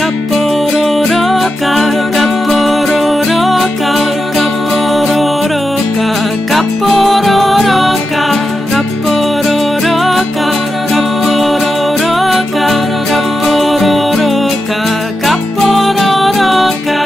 capororoca, capororoca, capororoca, capororoca, capororoca, capororoca, capororoca, capororoca.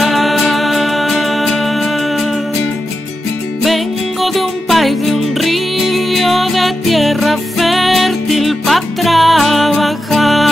Vengo de un país, de un río, de tierra fértil para trabajar.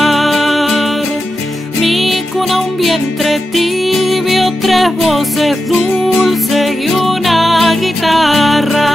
Vientre tibio, tres voces dulces y una guitarra.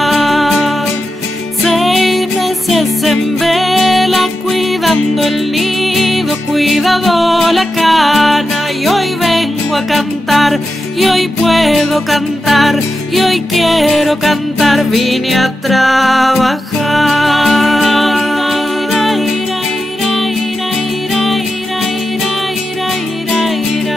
Seis meses en vela, cuidando el nido, cuidado la cana. Y hoy vengo a cantar, y hoy puedo cantar, y hoy quiero cantar, vine a trabajar.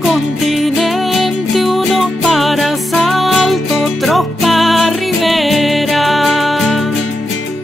Continente, unos para Salto, otros para Rivera.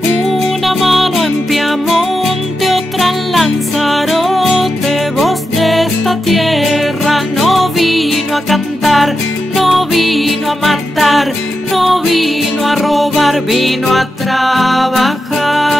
Una mano en Piamonte, otra en Lanzarote. Voz de esta tierra no vino a cantar, no vino a matar, no vino a robar, vino a trabajar.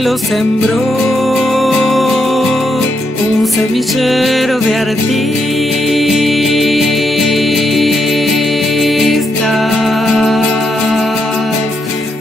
Abuelo sembró un semillero de artistas.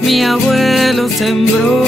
Mi abuelo sembró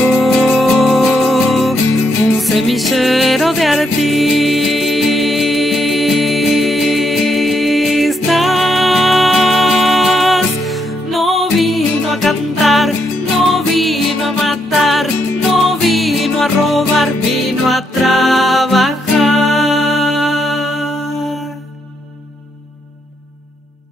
un semillero de artistas.